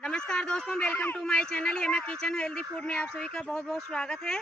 नमस्कार दोस्तों welcome to my channel Hema kitchen healthy food में आप सभी का बहुत बहुत स्वागत है।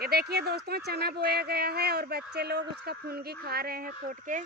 ये देखिए दोस्तों, चना बोया गया है और बच्चे लोग उसका फुनगी खा रहे हैं खोट के।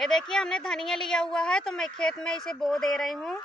ये देखिए, हमने धनिया लिया हुआ है तो मैं खेत में इसे बो दे रही हूँ।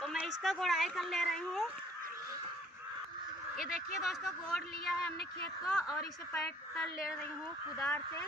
तो मैं इसका गोड़ाई कर ले रही हूँ। ये देखिए दोस्तों, गोड़ लिया है हमने खेत को और इसे पैक कर ले रही हूँ कुदार से।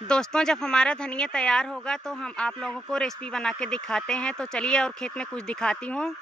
दोस्तों, जब हमारा धनिया तैयार होगा तो हम आप लोगों को रेसिपी बना के दिखाते हैं। तो चलिए और खेत में कुछ दिखाती हूँ।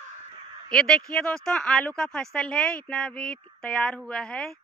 ये देखिए दोस्तों, आलू का फ़सल है, इतना अभी तैयार हुआ है।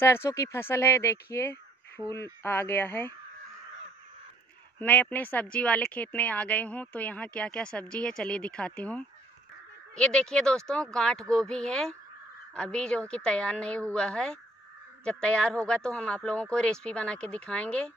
सरसों की फ़सल है, देखिए, फूल आ गया है। मैं अपने सब्ज़ी वाले खेत में आ गई हूँ तो यहाँ क्या क्या सब्ज़ी है, चलिए दिखाती हूँ। ये देखिए दोस्तों, गांठ गोभी है। अभी जो कि तैयार नहीं हुआ है। जब तैयार होगा तो हम आप लोगों को रेसिपी बना के दिखाएँगे।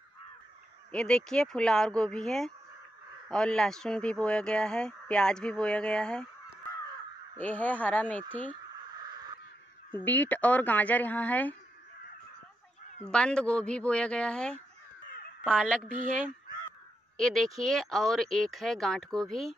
ये देखिए फुलावर गोभी है और लहसुन भी बोया गया है, प्याज भी बोया गया है। ये है हरा मेथी। बीट और गाजर यहाँ है। बंद गोभी बोया गया है। पालक भी है। ये देखिए, और एक है गांठ गोभी।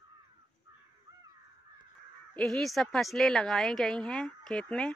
यही सब फ़सलें लगाई गई हैं खेत में।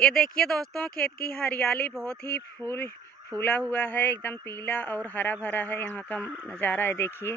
ये देखिए दोस्तों, खेत की हरियाली बहुत ही फूल, फूला हुआ है, एकदम पीला और हरा भरा है, यहाँ का नज़ारा है देखिए।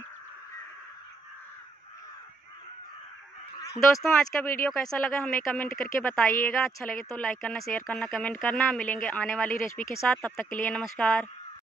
दोस्तों, आज का वीडियो कैसा लगा हमें कमेंट करके बताइएगा अच्छा लगे तो लाइक करना, शेयर करना, कमेंट करना, मिलेंगे आने वाली रेसिपी के साथ, तब तक के लिए नमस्कार।